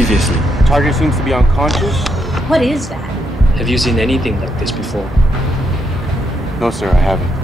previously. Target seems to be unconscious. What is that? Have you seen anything like this before? No, sir, I haven't.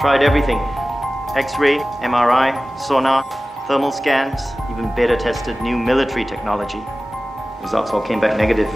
Tried everything X ray, MRI, sonar, thermal scans, even beta tested new military technology. Results all came back negative.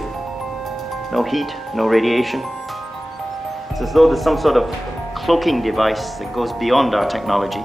No heat, no radiation. It's as though there's some sort of cloaking device that goes beyond our technology.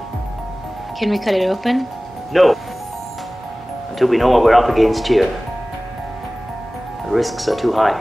Can we cut it open? No. Until we know what we're up against here. The risks are too high.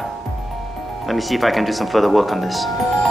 Let me see if I can do some further work on this.